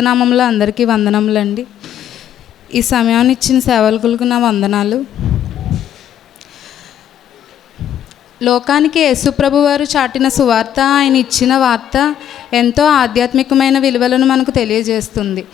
నామంలో అందరికీ వందనములండి. ఈ సమయాన్ని ఇచ్చిన సేవకులకు నా వందనాలు. లోకానికి యేసుప్రభు వారు చాటిన సువార్త ఆయన ఇచ్చిన వార్త ఎంతో ఆధ్యాత్మికమైన విలువలను మనకు తెలియజేస్తుంది.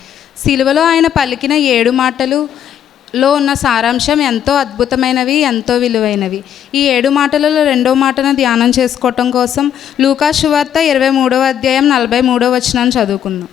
సిలువలో ఆయన పలికిన ఏడు మాటలు లో ఉన్న సారాంశం ఎంతో అద్భుతమైనవి ఎంతో విలువైనవి. ఈ ఏడు మాటలలో రెండో మాటను ధ్యానం చేసుకోవటం కోసం లూకా సువార్త ఇరవై మూడవ అధ్యాయం నలభై మూడవ వచనాన్ని చదువుకుందాం.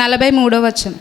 నలభై మూడో వచనం.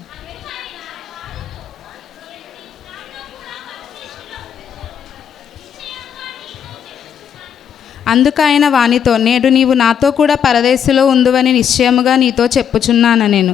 అందుకు ఆయన వానితో నేడు నీవు నాతో కూడా పరదేశంలో ఉందువని నిశ్చయముగా నీతో చెప్పుచున్నాను నేను.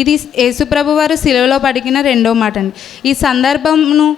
ఇది యేసుప్రభు వారు శిలువలో పడిగిన రెండో మాట అండి ఈ సందర్భమును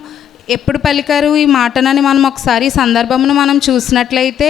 ఎప్పుడు పలికారు? ఈ మాటనని మనం ఒకసారి సందర్భమును మనం చూసినట్లయితే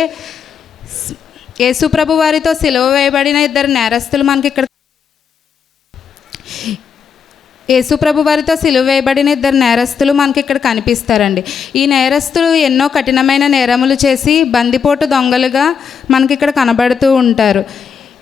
యేసుప్రభు వారితో సిలువ వేయబడిన ఇద్దరు నేరస్తులు మనకి ఇక్కడ యేసుప్రభు వారితో సిలువ వేయబడిన ఇద్దరు నేరస్తులు మనకి ఇక్కడ కనిపిస్తారండి. ఈ నేరస్తులు ఎన్నో కఠినమైన నేరములు చేసి బందిపోటు దొంగలుగా మనకి ఇక్కడ కనబడుతూ ఉంటారు.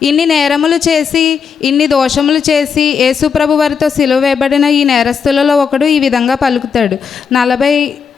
ఇన్ని నేరములు చేసి ఇన్ని దోషములు చేసి యేసుప్రభు వారితో సిలువ వేయబడిన ఈ నేరస్తులలో ఒకడు ఈ విధంగా పలుకుతాడు. నలభై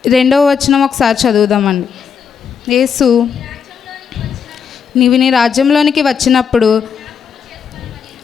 రెండవ వచనం ఒకసారి చదువుదామండి. యేసు నీవు నీ రాజ్యంలోనికి వచ్చినప్పుడు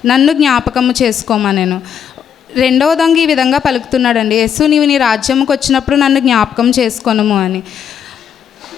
నన్ను జ్ఞాపకము చేసుకోమా నేను. రెండవ దొంగ ఈ విధంగా పలుకుతున్నాడండి. యేసు నీవు నీ రాజ్యంకి వచ్చినప్పుడు నన్ను జ్ఞాపకం చేసుకొనుము అని.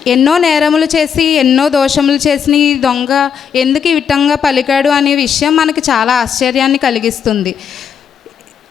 ఎన్నో నేరములు చేసి ఎన్నో దోషములు చేసిన ఈ దొంగ ఎందుకు ఈ విధంగా పలికాడు అనే విషయం మనకు చాలా ఆశ్చర్యాన్ని కలిగిస్తుంది.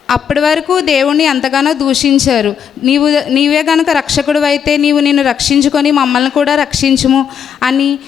అప్పటి వరకు దేవుణ్ణి ఎంతగానో దూషించారు. నీవు నీవే గనుక రక్షకుడు అయితే నీవు నిన్ను రక్షించుకొని మమ్మల్ని కూడా రక్షించుము అని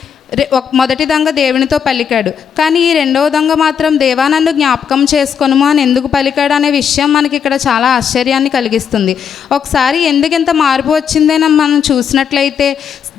మొదటి దొంగ దేవునితో పలికాడు. కానీ ఈ రెండవ దొంగ మాత్రం దేవా నన్ను జ్ఞాపకం చేసుకొనుము అని ఎందుకు పలికాడు అనే విషయం మనకి ఇక్కడ చాలా ఆశ్చర్యాన్ని కలిగిస్తుంది. ఒకసారి ఎందుకు ఇంత మార్పు వచ్చిందని మనం చూసినట్లయితే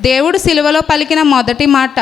దేవుడు సిలువలో పలికిన మొదటి మాట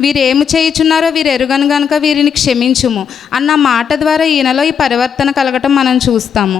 వీరు ఏమి చేయుచున్నారో వీరు ఎరుగను గనుక వీరిని క్షమించుము అన్న మాట ద్వారా ఈయనలో ఈ పరివర్తన కలగటం మనం చూస్తాము.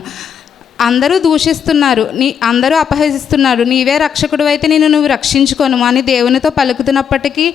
అందరూ దూషిస్తున్నారు. నీ అందరూ అపహసిస్తున్నారు. నీవే రక్షకుడు అయితే నేను నువ్వు రక్షించుకోను. అని దేవునితో పలుకుతున్నప్పటికీ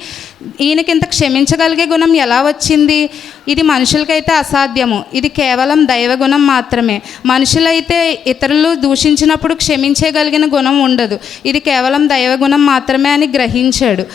ఈయనకి ఇంత క్షమించగలిగే గుణం ఎలా వచ్చింది? ఇది మనుషులకైతే అసాధ్యము. ఇది కేవలం దైవ గుణం మాత్రమే. మనుషులైతే ఇతరులు దూషించినప్పుడు క్షమించగలిగిన గుణం ఉండదు. ఇది కేవలం దైవ గుణం మాత్రమే అని గ్రహించాడు.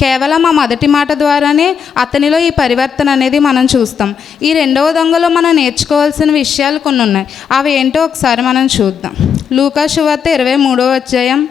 కేవలం ఆ మొదటి మాట ద్వారానే అతనిలో ఈ పరివర్తన అనేది మనం చూస్తాం. ఈ రెండవ దొంగలో మనం నేర్చుకోవాల్సిన విషయాలు కొన్ని ఉన్నాయి. అవి ఏంటో ఒకసారి మనం చూద్దాం. లూకా శువార్త ఇరవై మూడవ అధ్యాయం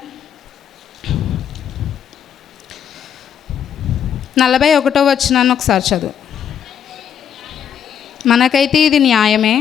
నలభై ఒకటో వచ్చినాను ఒకసారి చదువు. మనకైతే ఇది న్యాయమే.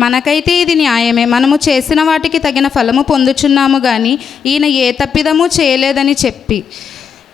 మనకైతే ఇది న్యాయమే. మనము చేసిన వాటికి తగిన ఫలము పొందుచున్నాము కానీ ఈయన ఏ తప్పిదము చేయలేదని చెప్పి.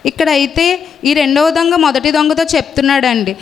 ఇక్కడైతే ఈ రెండవ దొంగ మొదటి దొంగతో చెప్తున్నాడండి.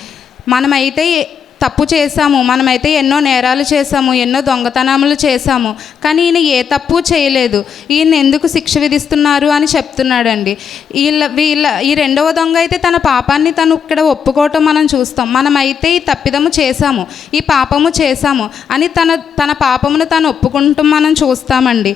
మనమైతే తప్పు చేశాము మనమైతే ఎన్నో నేరాలు చేశాము ఎన్నో దొంగతనములు చేశాము కానీ ఈయన ఏ తప్పు చేయలేదు. ఈయన ఎందుకు శిక్ష విధిస్తున్నారు అని చెప్తున్నాడండి. వీళ్ళ వీళ్ళ ఈ రెండవ దొంగ అయితే తన పాపాన్ని తను ఇక్కడ ఒప్పుకోవటం మనం చూస్తాం. మనమైతే ఈ తప్పిదము చేశాము ఈ పాపము చేశాము అని తన తన పాపమును తను ఒప్పుకుంటాం మనం చూస్తామండి.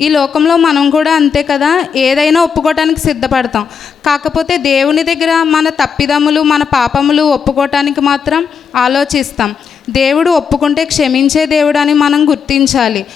ఈ లోకంలో మనం కూడా అంతే కదా? ఏదైనా ఒప్పుకోవటానికి సిద్ధపడతాం. కాకపోతే దేవుని దగ్గర మన తప్పిదములు మన పాపములు ఒప్పుకోవటానికి మాత్రం ఆలోచిస్తాం. దేవుడు ఒప్పుకుంటే క్షమించే దేవుడు అని మనం గుర్తించాలి.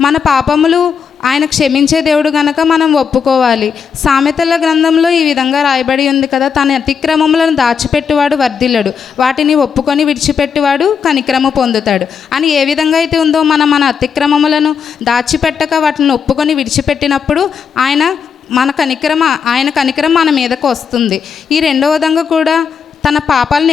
మన పాపములు ఆయన క్షమించే దేవుడు గనక మనం ఒప్పుకోవాలి. సామెతల గ్రంథంలో ఈ విధంగా రాయబడి ఉంది కదా తన అతిక్రమములను దాచిపెట్టువాడు వర్ధిల్లడు. వాటిని ఒప్పుకొని విడిచిపెట్టువాడు కనిక్రమ పొందుతాడు. అని ఏ విధంగా అయితే ఉందో మనం మన అతిక్రమములను దాచిపెట్టక వాటిని ఒప్పుకొని విడిచిపెట్టినప్పుడు ఆయన మన కనిక్రమ ఆయన కనికరం మన మీదకు వస్తుంది. ఈ రెండవ దొంగ కూడా తన పాపాలను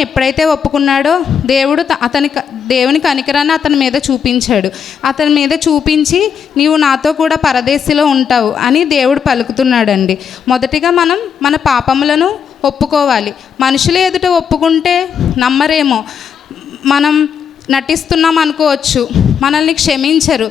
ఎప్పుడైతే ఒప్పుకున్నాడో దేవుడు అతని క- దేవుని కనికరాన్ని అతని మీద చూపించాడు. అతని మీద చూపించి నీవు నాతో కూడా పరదేశిలో ఉంటావు అని దేవుడు పలుకుతున్నాడండి. మొదటిగా మనం మన పాపములను ఒప్పుకోవాలి. మనుషుల ఎదుట ఒప్పుకుంటే నమ్మరేమో. మనం నటిస్తున్నాం అనుకోవచ్చు. మనల్ని క్షమించరు.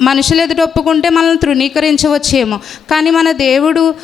మనుషులు ఎదుట ఒప్పుకుంటే మనల్ని తృణీకరించవచ్చేమో. కానీ మన దేవుడు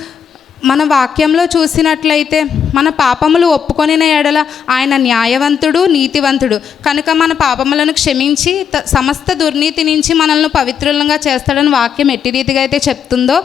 మన వాక్యంలో చూసినట్లయితే మన పాపములు ఒప్పుకొనిన ఎడల ఆయన న్యాయవంతుడు నీతివంతుడు. కనుక మన పాపములను క్షమించి త- సమస్త దుర్నీతి నుంచి మనల్ని పవిత్రులంగా చేస్తాడని వాక్యం ఎట్టి రీతిగా అయితే చెప్తుందో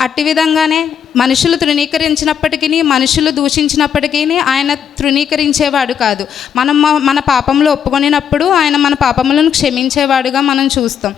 అట్టి విధంగానే మనుషులు తృణీకరించినప్పటికీ మనుషులు దూషించినప్పటికీ ఆయన తృణీకరించేవాడు కాదు. మనం మన పాపములు ఒప్పుకొనినప్పుడు ఆయన మన పాపములను క్షమించేవాడుగా మనం చూస్తాం.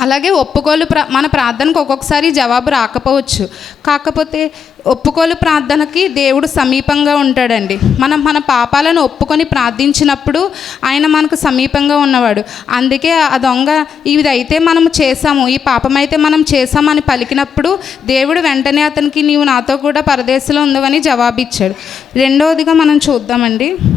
అలాగే ఒప్పుకోలు ప్రా మన ప్రార్థనకు ఒక్కొక్కసారి జవాబు రాకపోవచ్చు. కాకపోతే ఒప్పుకోలు ప్రార్థనకి దేవుడు సమీపంగా ఉంటాడండి. మనం మన పాపాలను ఒప్పుకొని ప్రార్థించినప్పుడు ఆయన మనకు సమీపంగా ఉన్నవాడు. అందుకే ఆ దొంగ ఇదైతే మనం చేసాము ఈ పాపం అయితే మనం చేసామని పలికినప్పుడు దేవుడు వెంటనే అతనికి నీవు నాతో కూడా పరదేశంలో ఉందవని జవాబిచ్చాడు. రెండవదిగా మనం చూద్దామండి.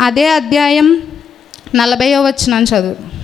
అదే అధ్యాయం నలభైవ వచ్చిన చదువు.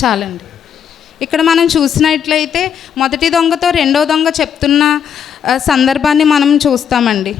చాలండి. ఇక్కడ మనం చూసినట్లయితే మొదటి దొంగతో రెండో దొంగ చెప్తున్న సందర్భాన్ని మనం చూస్తామండి.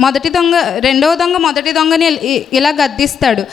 మొదటి దొంగ రెండవ దొంగ మొదటి దొంగని ఇలా గద్దిస్తాడు.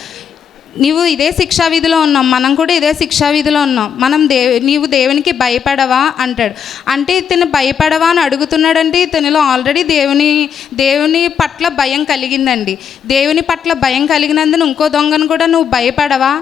నీవు ఇదే శిక్షా విధిలో ఉన్నాం మనం కూడా ఇదే శిక్షా విధిలో ఉన్నాం మనం దే నీవు దేవునికి భయపడవా? అంటాడు. అంటే ఇతను భయపడవా అని అడుగుతున్నాడంటే ఇతనిలో ఆల్రెడీ దేవుని దేవుని పట్ల భయం కలిగిందండి. దేవుని పట్ల భయం కలిగినందున ఇంకో దొంగను కూడా నువ్వు భయపడవా?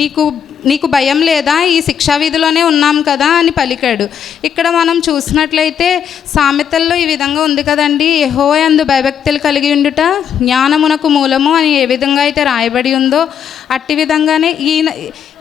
నీకు నీకు భయం లేదా? ఈ శిక్షా విధిలోనే ఉన్నాం కదా అని పలికాడు. ఇక్కడ మనం చూసినట్లయితే సామెతల్లో ఈ విధంగా ఉంది కదండి. ఎహో అందు భయభక్తులు కలిగి ఉండుట జ్ఞానమునకు మూలము అని ఏ విధంగా అయితే రాయబడి ఉందో అట్టి విధంగానే ఈయన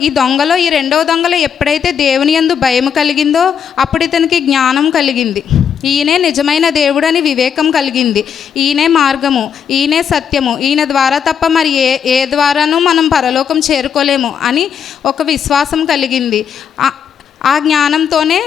ఈ దొంగలో ఈ రెండవ దొంగలో ఎప్పుడైతే దేవుని యందు భయం కలిగిందో అప్పుడు ఇతనికి జ్ఞానం కలిగింది. ఈయనే నిజమైన దేవుడని వివేకం కలిగింది. ఈయనే మార్గము ఈయనే సత్యము ఈయన ద్వారా తప్ప మరి ఏ ఏ ద్వారానూ మనం పరలోకం చేరుకోలేము అని ఒక విశ్వాసం కలిగింది. ఆ- జ్ఞానంతోనే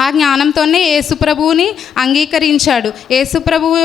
ఆ జ్ఞానంతోనే యేసుప్రభువుని అంగీకరించాడు. యేసుప్రభువు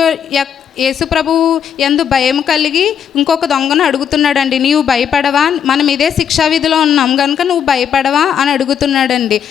యేసుప్రభు ఎందు భయం కలిగి ఇంకొక దొంగను అడుగుతున్నాడండి. నీవు భయపడవా? మనం ఇదే శిక్షా విధిలో ఉన్నాం. కనుక నువ్వు భయపడవా? అని అడుగుతున్నాడండి.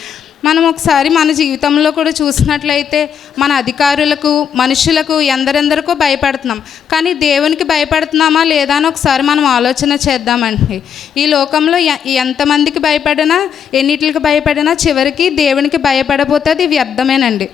మనం ఒకసారి మన జీవితంలో కూడా చూసినట్లయితే మన అధికారులకు మనుషులకు ఎందరెందరికో భయపడుతున్నాం. కానీ దేవునికి భయపడుతున్నామా లేదా అని ఒకసారి మనం ఆలోచన చేద్దామండి. ఈ లోకంలో ఎంతమందికి భయపడినా ఎన్నిటికి భయపడినా చివరికి దేవునికి భయపడబోతే అది వ్యర్థమేనండి.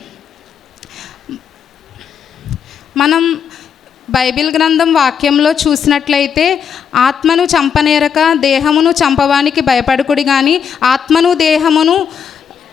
మనం బైబిల్ గ్రంథం వాక్యంలో చూసినట్లయితే ఆత్మను చంపనేరక దేహమును చంపవానికి భయపడుకుడి కానీ ఆత్మను దేహమును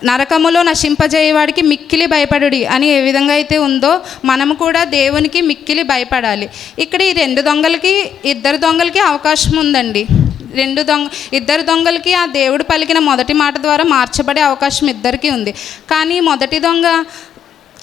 నరకములో నశింపజేయవాడికి మిక్కిలి భయపడుడి అని ఏ విధంగా అయితే ఉందో మనము కూడా దేవునికి మిక్కిలి భయపడాలి. ఇక్కడ ఈ రెండు దొంగలకి ఇద్దరు దొంగలకి అవకాశం ఉందండి. రెండు దొంగ ఇద్దరు దొంగలకి ఆ దేవుడు పలికిన మొదటి మాట ద్వారా మార్చబడే అవకాశం ఇద్దరికీ ఉంది. కానీ మొదటి దొంగ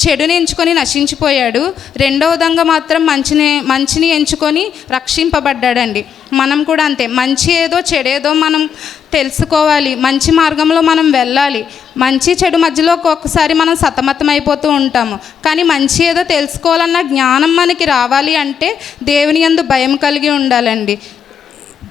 చెడుని ఎంచుకొని నశించిపోయాడు. రెండవ దొంగ మాత్రం మంచిని మంచిని ఎంచుకొని రక్షింపబడ్డాడండి. మనం కూడా అంతే. మంచి ఏదో చెడేదో మనం తెలుసుకోవాలి. మంచి మార్గంలో మనం వెళ్ళాలి. మంచి చెడు మధ్యలో ఒక్కొక్కసారి మనం సతమతం అయిపోతూ ఉంటాము. కానీ మంచి ఏదో తెలుసుకోవాలన్న జ్ఞానం మనకి రావాలి అంటే దేవుని యందు భయం కలిగి ఉండాలండి.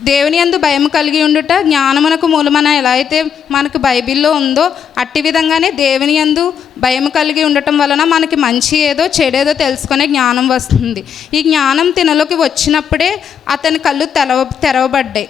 దేవుని యందు భయం కలిగి ఉండుట జ్ఞానమునకు మూలమన ఎలా అయితే మనకు బైబిల్లో ఉందో అట్టి విధంగానే దేవుని యందు భయం కలిగి ఉండటం వలన మనకి మంచి ఏదో చెడేదో తెలుసుకునే జ్ఞానం వస్తుంది. ఈ జ్ఞానం తినలోకి వచ్చినప్పుడే అతని కళ్ళు తెరవ తెరవబడ్డాయి.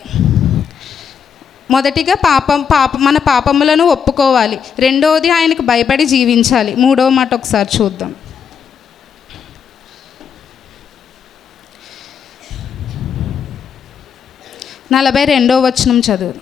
మొదటిగా పాపం పాప మన పాపములను ఒప్పుకోవాలి. రెండవది ఆయనకు భయపడి జీవించాలి. మూడవ మాట ఒకసారి చూద్దాం. నలభై రెండో వచనం చదువు.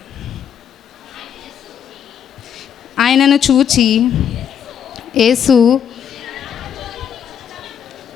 ఆయనను చూచి యేసు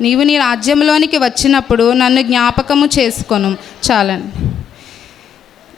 నీవు నీ రాజ్యంలోనికి వచ్చినప్పుడు నన్ను జ్ఞాపకము చేసుకొను. చాలండి.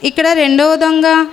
ఇక్కడ రెండవ దొంగ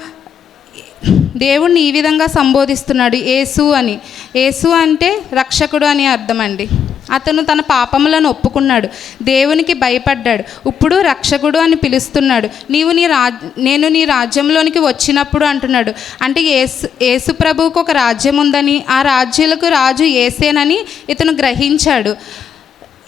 దేవుణ్ణి ఈ విధంగా సంబోధిస్తున్నాడు యేసు అని. యేసు అంటే రక్షకుడు అని అర్థం అండి అతను తన పాపములను ఒప్పుకున్నాడు దేవునికి భయపడ్డాడు ఇప్పుడు రక్షకుడు అని పిలుస్తున్నాడు. నీవు నీ రాజ్ నేను నీ రాజ్యంలోనికి వచ్చినప్పుడు అంటున్నాడు అంటే ఏసు యేసు ప్రభువుకు ఒక రాజ్యం ఉందని ఆ రాజ్యాలకు రాజు ఏసేనని ఇతను గ్రహించాడు.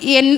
ఎన్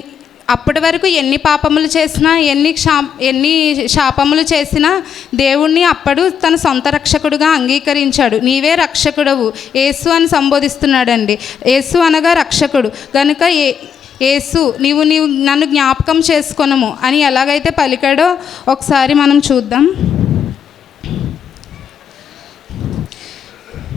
అప్పటి వరకు ఎన్ని పాపములు చేసినా ఎన్ని క్షా ఎన్ని శాపములు చేసినా దేవుణ్ణి అప్పుడు తన సొంత రక్షకుడుగా అంగీకరించాడు. నీవే రక్షకుడవు. యేసు అని సంబోధిస్తున్నాడండి. యేసు అనగా రక్షకుడు. కనుక ఏ యేసు నీవు నీవు నన్ను జ్ఞాపకం చేసుకొనము అని ఎలాగైతే పలికాడో ఒకసారి మనం చూద్దాం.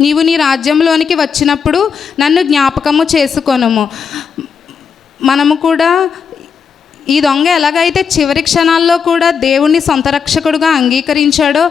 నీవు నీ రాజ్యంలోనికి వచ్చినప్పుడు నన్ను జ్ఞాపకము చేసుకొనము. మనము కూడా ఈ దొంగ ఎలాగైతే చివరి క్షణాల్లో కూడా దేవుణ్ణి సొంత రక్షకుడుగా అంగీకరించాడో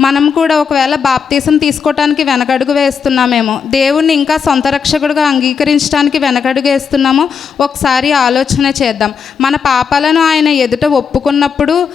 మనం కూడా ఒకవేళ బాప్తీసం తీసుకోవటానికి వెనకడుగు వేస్తున్నామేమో దేవుణ్ణి ఇంకా సొంత రక్షకుడుగా అంగీకరించడానికి వెనకడుగు వేస్తున్నామో ఒకసారి ఆలోచన చేద్దాం. మన పాపాలను ఆయన ఎదుట ఒప్పుకున్నప్పుడు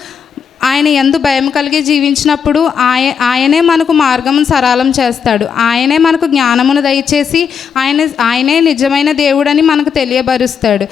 ఆయన ఎందు భయం కలిగి జీవించినప్పుడు ఆయ ఆయనే మనకు మార్గమును సరళం చేస్తాడు. ఆయనే మనకు జ్ఞానమును దయచేసి ఆయన ఆయనే నిజమైన దేవుడని మనకు తెలియబరుస్తాడు.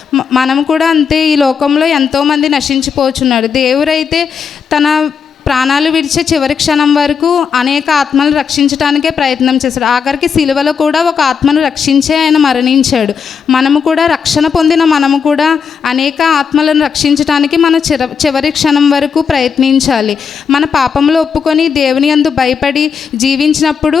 మనం కూడా అంతే ఈ లోకంలో ఎంతోమంది నశించిపోచున్నాడు. దేవుడైతే తన ప్రాణాలు విడిచే చివరి క్షణం వరకు అనేక ఆత్మలు రక్షించడానికే ప్రయత్నం చేశాడు. ఆఖరికి సిలువలో కూడా ఒక ఆత్మను రక్షించే ఆయన మరణించాడు. మనము కూడా రక్షణ పొందిన మనము కూడా అనేక ఆత్మలను రక్షించడానికి మన చిర చివరి క్షణం వరకు ప్రయత్నించాలి. మన పాపంలో ఒప్పుకొని దేవుని అందు భయపడి జీవించినప్పుడు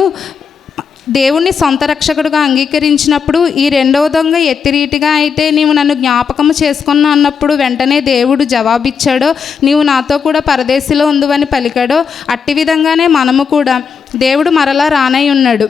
దేవుణ్ణి సొంత రక్షకుడుగా అంగీకరించినప్పుడు ఈ రెండవ దొంగ ఎత్తిరీటిగా అయితే నీవు నన్ను జ్ఞాపకము చేసుకున్నా అన్నప్పుడు వెంటనే దేవుడు జవాబిచ్చాడో. నీవు నాతో కూడా పరదేశిలో ఉందువని పలికాడో. అట్టి విధంగానే మనము కూడా దేవుడు మరలా రానై ఉన్నాడు.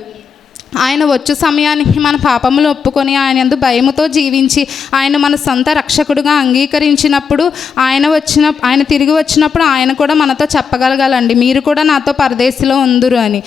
ఆయన వచ్చు సమయానికి మన పాపములు ఒప్పుకొని ఆయన ఎందు భయముతో జీవించి ఆయన మన సొంత రక్షకుడుగా అంగీకరించినప్పుడు ఆయన వచ్చిన ఆయన తిరిగి వచ్చినప్పుడు ఆయన కూడా మనతో చెప్పగలగాలండి. మీరు కూడా నాతో పరదేశిలో ఉందురు అని.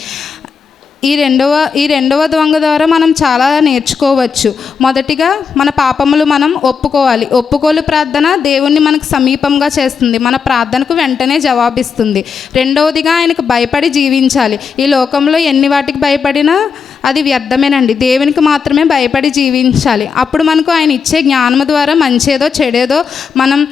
ఈ రెండవ ఈ రెండవ దొంగ ద్వారా మనం చాలా నేర్చుకోవచ్చు. మొదటిగా మన పాపములు మనం ఒప్పుకోవాలి. ఒప్పుకోలు ప్రార్థన దేవుణ్ణి మనకు సమీపంగా చేస్తుంది. మన ప్రార్థనకు వెంటనే జవాబిస్తుంది. రెండవదిగా ఆయనకు భయపడి జీవించాలి. ఈ లోకంలో ఎన్ని వాటికి భయపడినా అది వ్యర్థమేనండి. దేవునికి మాత్రమే భయపడి జీవించాలి. అప్పుడు మనకు ఆయన ఇచ్చే జ్ఞానము ద్వారా మంచేదో చెడేదో మనం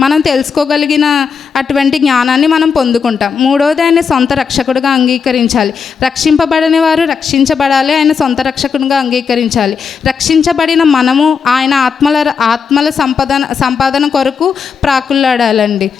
మనం తెలుసుకోగలిగిన అటువంటి జ్ఞానాన్ని మనం పొందుకుంటాం. మూడవది ఆయన సొంత రక్షకుడిగా అంగీకరించాలి. రక్షింపబడని వారు రక్షించబడాలి ఆయన సొంత రక్షకుడుగా అంగీకరించాలి. రక్షించబడిన మనము ఆయన ఆత్మల ఆత్మల సంపాదన సంపాదన కొరకు ప్రాకుల్లాడాలండి.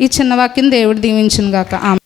ఈ చిన్న వాక్యం దేవుడు దీవించునుగాక. ఆమె